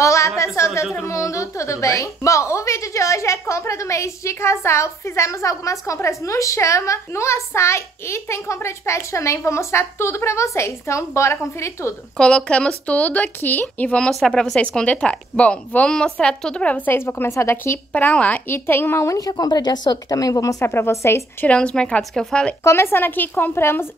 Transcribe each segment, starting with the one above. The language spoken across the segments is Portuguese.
Olá, Olá pessoas de outro mundo, mundo, tudo, tudo bem? bem? Bom, o vídeo de hoje é compra do mês de casal. Fizemos algumas compras no Chama, no Açaí e tem compra de pet também. Vou mostrar tudo pra vocês, então bora conferir tudo. Colocamos tudo aqui e vou mostrar pra vocês com detalhe. Bom, vamos mostrar tudo pra vocês, vou começar daqui pra lá. E tem uma única compra de açougue que também vou mostrar pra vocês, tirando os mercados que eu falei. Começando aqui, compramos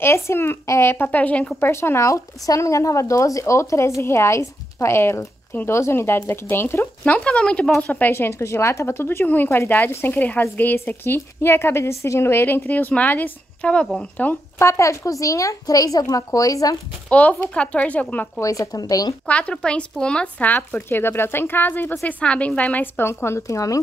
esse é, papel higiênico personal. Se eu não me engano, tava 12 ou 13 reais. É, tem 12 unidades aqui dentro. Não tava muito bom os papéis higiênicos de lá, tava tudo de ruim qualidade. Sem querer rasguei esse aqui e acabei decidindo ele entre os males. Tava bom. Então, papel de cozinha, 3 e alguma coisa. Ovo, 14 e alguma coisa também. Quatro pães espumas, tá? Porque o Gabriel tá em casa e vocês sabem, vai mais pão quando tem homem em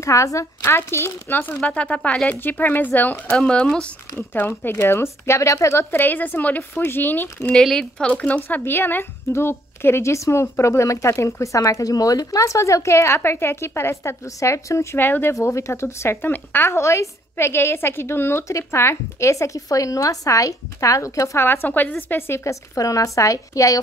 casa. Aqui, nossas batata palha de parmesão, amamos. Então, pegamos. Gabriel pegou três desse molho Fugini. Nele falou que não sabia, né? Do queridíssimo problema que tá tendo com essa marca de molho. Mas fazer o que? Apertei aqui, parece que tá tudo certo. Se não tiver, eu devolvo e tá tudo certo também. Arroz, Peguei esse aqui do Nutripar, esse aqui foi no açaí, tá? O que eu falar são coisas específicas que foram no açaí, e aí eu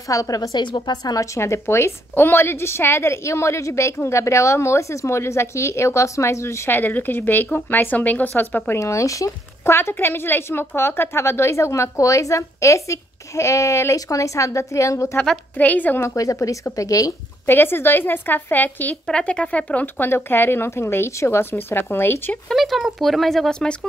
falo pra vocês, vou passar a notinha depois. O molho de cheddar e o molho de bacon, o Gabriel amou esses molhos aqui, eu gosto mais do cheddar do que de bacon, mas são bem gostosos pra pôr em lanche. Quatro creme de leite mococa, tava dois alguma coisa. Esse é, leite condensado da Triângulo tava 3 alguma coisa, por isso que eu peguei. Peguei esses dois nesse café aqui pra ter café pronto quando eu quero e não tem leite. Eu gosto de misturar com leite. Também tomo puro, mas eu gosto mais com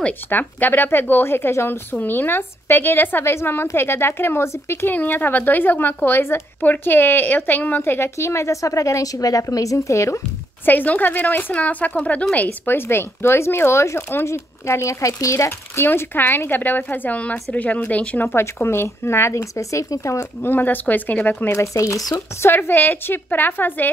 leite, tá? Gabriel pegou o requeijão do Sul Minas. Peguei dessa vez uma manteiga da Cremoso pequenininha, tava 2 alguma coisa. Porque eu tenho manteiga aqui, mas é só pra garantir que vai dar pro mês inteiro. Vocês nunca viram isso na nossa compra do mês? Pois bem, dois miojos, um de galinha caipira e um de carne. Gabriel vai fazer uma cirurgia no dente e não pode comer nada em específico, então uma das coisas que ele vai comer vai ser isso. Sorvete pra fazer,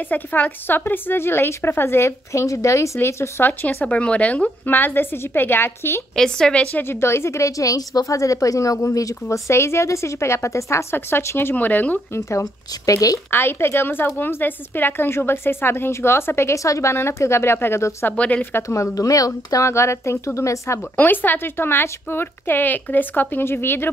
esse aqui fala que só precisa de leite pra fazer, rende 2 litros, só tinha sabor morango, mas decidi pegar aqui. Esse sorvete é de dois ingredientes, vou fazer depois em algum vídeo com vocês, e eu decidi pegar pra testar, só que só tinha de morango, então te peguei. Aí pegamos alguns desses piracanjuba que vocês sabem que a gente gosta, peguei só de banana, porque o Gabriel pega do outro sabor e ele fica tomando do meu. Então agora tem tudo mesmo sabor. Um extrato de tomate por ter desse copinho de vidro,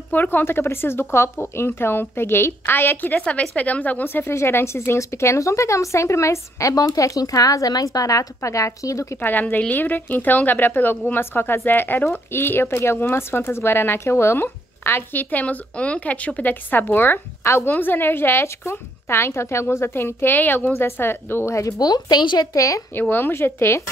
por conta que eu preciso do copo, então peguei. Aí aqui dessa vez pegamos alguns refrigerantezinhos pequenos. Não pegamos sempre, mas é bom ter aqui em casa. É mais barato pagar aqui do que pagar no Delivery. Então o Gabriel pegou algumas Coca Zero e eu peguei algumas Fantas Guaraná que eu amo. Aqui temos um ketchup daqui sabor, alguns energéticos, tá? Então tem alguns da TNT e alguns dessa do Red Bull. Tem GT, eu amo GT.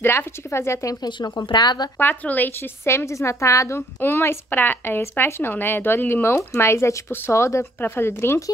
Draft que fazia tempo que a gente não comprava. Quatro leites semi-desnatado. Uma Sprite, é, Sprite não, né? Dolly limão, mas é tipo soda pra fazer drink.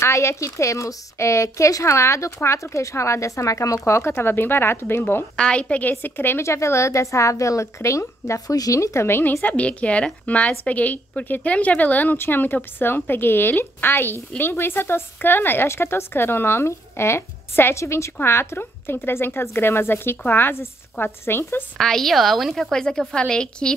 Aí aqui temos é, queijo ralado, quatro queijo ralado dessa marca Mococa, tava bem barato, bem bom. Aí peguei esse creme de avelã dessa Avelã Creme, da Fugini também, nem sabia que era. Mas peguei porque creme de avelã não tinha muita opção, peguei ele. Aí, linguiça toscana, eu acho que é toscana o nome, é. 7,24. Tem 300 gramas aqui, quase 400. Aí, ó, a única coisa que eu falei que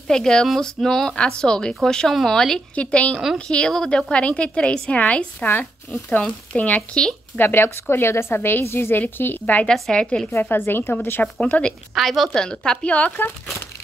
pegamos no açougue. Colchão mole, que tem 1 quilo, deu 43 reais, tá? Então, tem aqui. O Gabriel que escolheu dessa vez, diz ele que vai dar certo, ele que vai fazer, então vou deixar por conta dele. Aí, voltando, tapioca,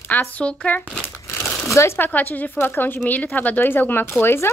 açúcar, dois pacotes de flocão de milho, tava dois alguma coisa.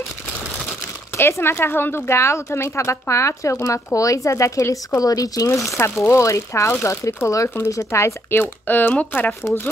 Esse macarrão do galo também tava quatro e alguma coisa, daqueles coloridinhos de sabor e tal, ó, tricolor com vegetais. Eu amo parafuso.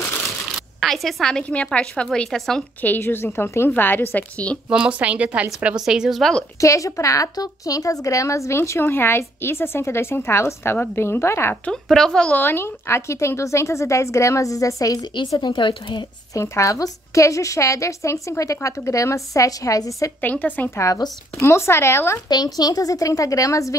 Aí vocês sabem que minha parte favorita são queijos, então tem vários aqui. Vou mostrar em detalhes pra vocês e os valores. Queijo prato, 500 gramas, R$ 21,62. Tava bem barato. Provolone, aqui tem 210 gramas, R$ 16,78. Queijo cheddar, 154 gramas, R$ 7,70. Mussarela, tem 530 gramas, R$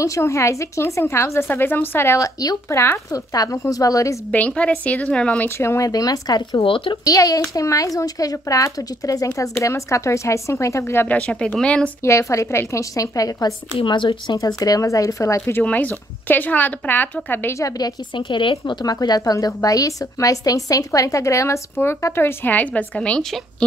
21,15. Dessa vez a mussarela e o prato estavam com os valores bem parecidos. Normalmente um é bem mais caro que o outro. E aí a gente tem mais um de queijo prato de 300 gramas, R$14,50, porque o Gabriel tinha pego menos. E aí eu falei pra ele que a gente sempre pega quase umas 800 gramas, aí ele foi lá e pediu mais um. Queijo ralado prato, acabei de abrir aqui sem querer, vou tomar cuidado pra não derrubar isso. Mas tem 140 gramas por 14 reais, basicamente. E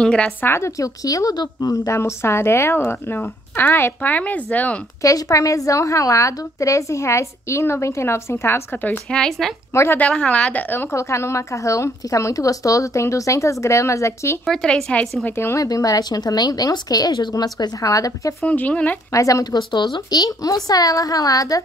engraçado que o quilo do, da mussarela, não, Ah, é parmesão. Queijo parmesão ralado, R$13,99, 14 reais, né? Mortadela ralada, amo colocar no macarrão, fica muito gostoso. Tem 200 gramas aqui por R$3,51, é bem baratinho também. Vem os queijos, algumas coisas raladas, porque é fundinho, né? Mas é muito gostoso. E mussarela ralada,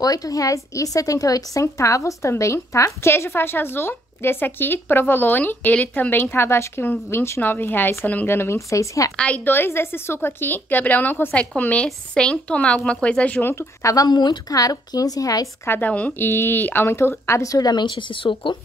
R$8,78 também, tá? Queijo faixa azul, desse aqui, provolone, ele também tava, acho que uns 29 reais, se eu não me engano, 26 reais. Aí, dois desse suco aqui, Gabriel não consegue comer sem tomar alguma coisa junto. Tava muito caro, 15 reais cada um. E aumentou absurdamente esse suco.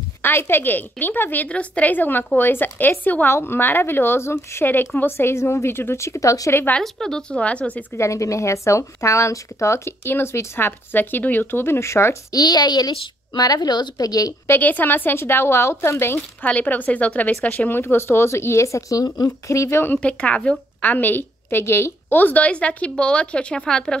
Aí peguei limpa vidros, três alguma coisa, esse uau maravilhoso, cheirei com vocês num vídeo do TikTok, cheirei vários produtos lá, se vocês quiserem ver minha reação, tá lá no TikTok e nos vídeos rápidos aqui do YouTube, no Shorts. E aí eles maravilhoso, peguei. Peguei esse amaciante da UAU também, falei pra vocês da outra vez que eu achei muito gostoso. E esse aqui, incrível, impecável, amei. Peguei. Os dois da Que Boa, que eu tinha falado pra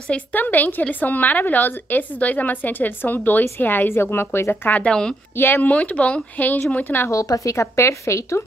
vocês também, que eles são maravilhosos. Esses dois amaciantes, eles são dois reais e alguma coisa cada um. E é muito bom, rende muito na roupa, fica perfeito.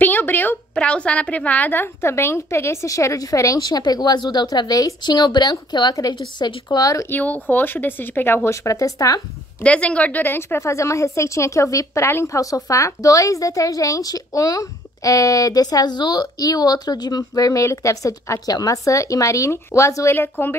Pinho Bril, pra usar na privada, também peguei esse cheiro diferente, tinha pegou o azul da outra vez. Tinha o branco, que eu acredito ser de cloro, e o roxo, decidi pegar o roxo pra testar. Desengordurante para fazer uma receitinha que eu vi para limpar o sofá. Dois detergentes, um é, desse azul e o outro de vermelho, que deve ser aqui, ó, maçã e marine. O azul, ele é com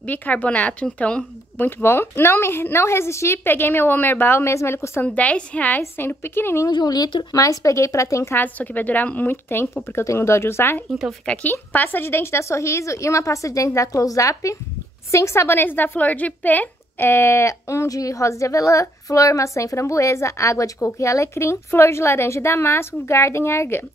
bicarbonato, então, muito bom. Não me não resisti, peguei meu Homerbal, mesmo ele custando 10 reais, sendo pequenininho de um litro, mas peguei pra ter em casa, isso aqui vai durar muito tempo, porque eu tenho dó de usar, então fica aqui. Pasta de dente da Sorriso e uma pasta de dente da Close Up. Cinco sabonetes da Flor de P é, um de rosa de avelã, flor, maçã e framboesa, água de coco e alecrim, flor de laranja e damasco, garden argan.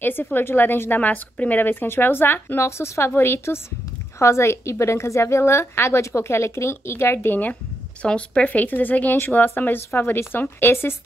Esse flor de laranja e damasco, primeira vez que a gente vai usar. Nossos favoritos, rosa e brancas e avelã, água de coco e alecrim e gardênia. São os perfeitos, esse aqui a gente gosta, mas os favoritos são esses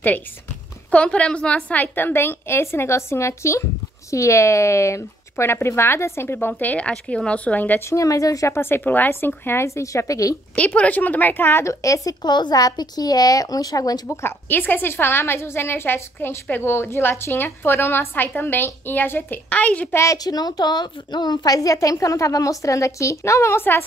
três. Compramos no açaí também esse negocinho aqui, que é pôr na privada, é sempre bom ter. Acho que o nosso ainda tinha, mas eu já passei por lá, é 5 reais e já peguei. E por último do mercado, esse close-up, que é um enxaguante bucal. E esqueci de falar, mas os energéticos que a gente pegou de latinha foram no açaí também e a GT. Aí de pet, não tô... Não fazia tempo que eu não tava mostrando aqui. Não vou mostrar as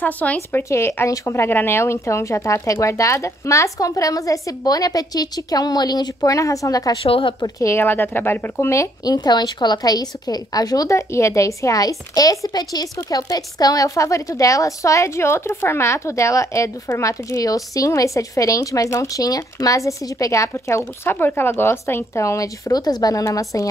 rações, porque a gente compra granel, então já tá até guardada. Mas compramos esse Boni Apetite, que é um molinho de pôr na ração da cachorra, porque ela dá trabalho pra comer. Então a gente coloca isso, que ajuda, e é 10 reais. Esse petisco, que é o petiscão, é o favorito dela, só é de outro formato. O dela é do formato de ossinho, esse é diferente, mas não tinha. Mas decidi pegar porque é o sabor que ela gosta, então é de frutas, banana, maçã e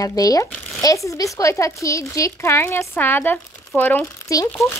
aveia. Esses biscoitos aqui de carne assada foram 5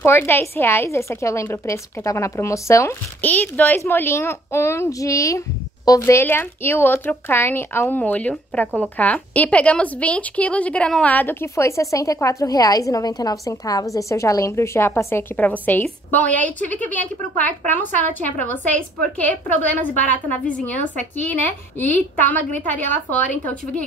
por 10 reais. Esse aqui eu lembro o preço porque tava na promoção. E dois molhinhos, um de ovelha e o outro carne ao molho para colocar. E pegamos 20 quilos de granulado, que foi R$ 64,99. Esse eu já lembro, já passei aqui para vocês. Bom, e aí tive que vir aqui pro quarto para mostrar a notinha para vocês, porque problemas de barata na vizinhança aqui, né? E tá uma gritaria lá fora, então tive que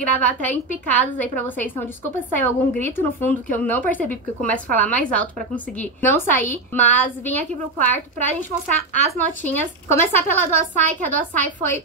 gravar até em picados aí para vocês. Então desculpa se saiu algum grito no fundo que eu não percebi, porque eu começo a falar mais alto para conseguir não sair. Mas vim aqui pro quarto pra gente mostrar as notinhas. Começar pela do açaí, que a do açaí foi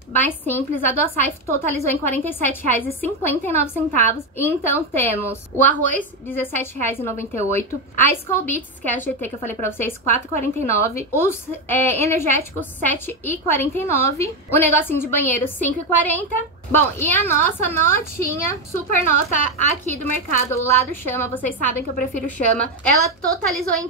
mais simples. A do açaí totalizou em R$ 47,59. Então temos o arroz, R$ 17,98. A Skull Beats, que é a GT que eu falei pra vocês, R$ 4,49. Os é, energéticos, R$ 7,49. O negocinho de banheiro, R$ 5,40. Bom, e a nossa notinha, super nota aqui do mercado, lá do Chama, vocês sabem que eu prefiro Chama. Ela totalizou em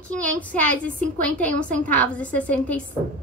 500 reais e 51 centavos e 60...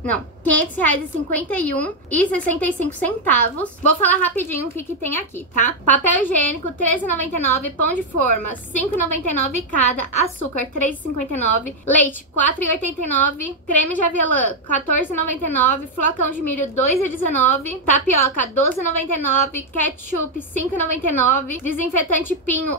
Não, 500 reais e 51 e 65 centavos. Vou falar rapidinho o que que tem aqui, tá? Papel higiênico, 13,99. Pão de forma, 5,99 cada. Açúcar, 3,59. Leite, 4,89. Creme de avelã, 14,99. Flocão de milho, 2,19. Tapioca, 12,99 ketchup 5,99, desinfetante pinho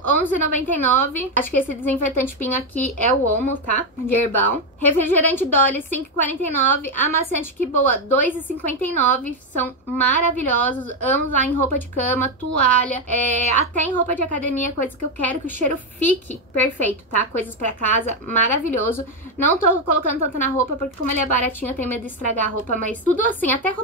11,99. Acho que esse desinfetante pinho aqui é o Omo, tá? De herbal. Refrigerante Dolly 5,49, amaciante que boa 2,59. São maravilhosos, amo lá em roupa de cama, toalha, é, até em roupa de academia, coisas que eu quero que o cheiro fique perfeito, tá? Coisas pra casa, maravilhoso. Não tô colocando tanto na roupa porque como ele é baratinho eu tenho medo de estragar a roupa, mas tudo assim, até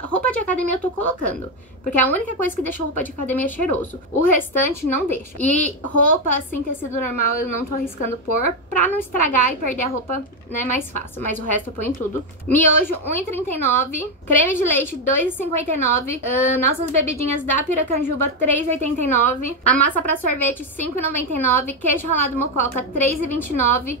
roupa de academia eu tô colocando. Porque a única coisa que deixa roupa de academia cheiroso. O restante não deixa. E roupa, assim, tecido normal, eu não tô arriscando pôr pra não estragar e perder a roupa, né, mais fácil. Mas o resto eu ponho tudo. Miojo, 1,39. Creme de leite, 2,59. Uh, nossas bebidinhas da Piracanjuba, 3,89. A massa pra sorvete, 5,99. Queijo ralado mococa, 3,29.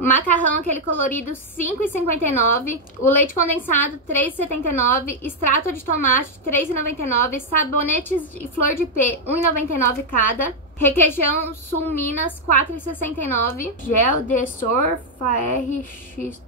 Macarrão, aquele colorido, R$ 5,59. O leite condensado, R$ 3,79. Extrato de tomate, R$ 3,99. Sabonetes de flor de R$ 1,99 cada. Requeijão Sul Minas, R$ 4,69. Gel de Sor FRX.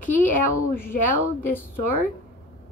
Que é o gel de Sor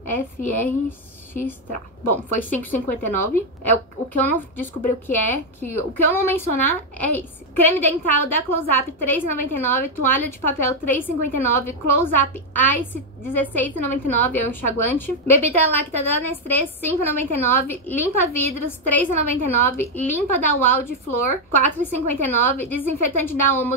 FRX extra. Bom, foi 5,59. É o, o, que eu não descobri o que é, que o que eu não mencionar é esse. Creme dental da Close Up 3,99, toalha de papel 3,59, Close Up Ice 16,99 é um enxaguante. Bebida láctea da Nestlé 5,99, limpa vidros 3,99, limpa da Uau de flor 4,59, desinfetante da Omo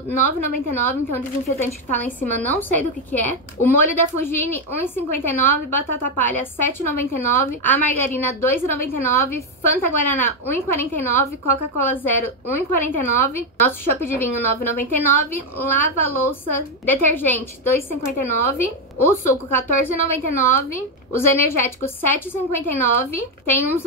9,99, então o desinfetante que tá lá em cima não sei do que que é. O molho da Fugine 1,59, batata palha 7,99 a margarina 2,99, Fanta Guaraná 1,49, Coca-Cola Zero 1,49, nosso chopp de vinho 9,99, lava louça detergente 2,59, o suco 14,99, os energéticos 7,59, tem uns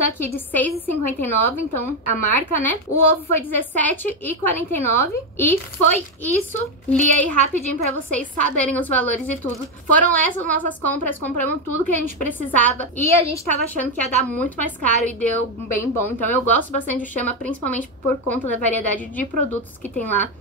aqui de 6,59, então a marca, né? O ovo foi 17,49 e foi isso. Li aí rapidinho pra vocês saberem os valores e tudo. Foram essas nossas compras, compramos tudo que a gente precisava e a gente tava achando que ia dar muito mais caro e deu bem bom. Então eu gosto bastante de Chama, principalmente por conta da variedade de produtos que tem lá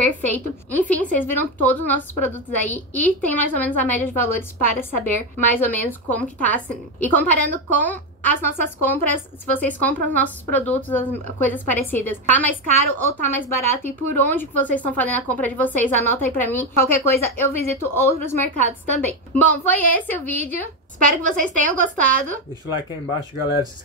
perfeito. Enfim, vocês viram todos os nossos produtos aí e tem mais ou menos a média de valores para saber mais ou menos como que tá assim. E comparando com as nossas compras, se vocês compram os nossos produtos, as coisas parecidas, tá mais caro ou tá mais barato e por onde que vocês estão fazendo a compra de vocês, anota aí pra mim. Qualquer coisa, eu visito outros mercados também. Bom, foi esse o vídeo. Espero que vocês tenham gostado. Deixa o like aí embaixo, galera. Se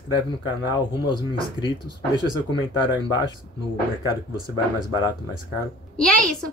inscreve no canal, rumo aos mil inscritos. Deixa seu comentário aí embaixo no mercado que você vai mais barato, mais caro. E é isso.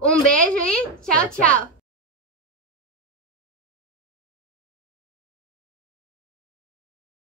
Um beijo e tchau, tchau.